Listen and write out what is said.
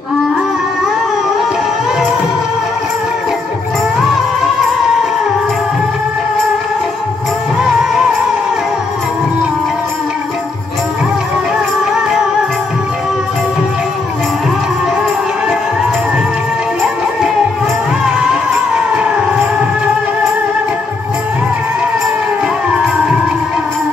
Uh,